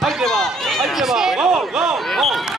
入ってれば入ってればワオワオ